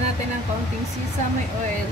natin ng kaunting sesame oil.